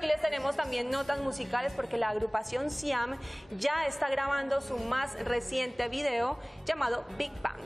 aquí les tenemos también notas musicales porque la agrupación Siam ya está grabando su más reciente video llamado Big Bang.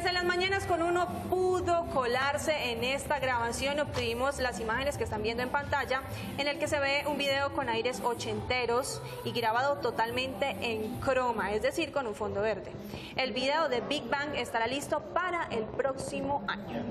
Pues en las mañanas con uno pudo colarse en esta grabación, obtuvimos las imágenes que están viendo en pantalla, en el que se ve un video con aires ochenteros y grabado totalmente en croma, es decir, con un fondo verde. El video de Big Bang estará listo para el próximo año.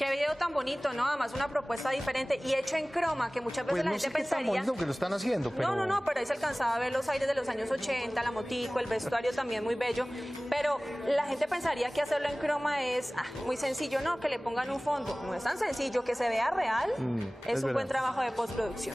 Qué video tan bonito, ¿no? Además una propuesta diferente y hecho en croma, que muchas veces Pues la no gente sé qué tan pensaría... bonito que lo están haciendo, pero... No, no, no, pero ahí se alcanzaba a ver los aires de los años 80, la motico, el vestuario también muy bello. Pero la gente pensaría que hacerlo en croma es ah, muy sencillo, no, que le pongan un fondo. No es tan sencillo, que se vea real, Mm, es, es un buen trabajo de postproducción.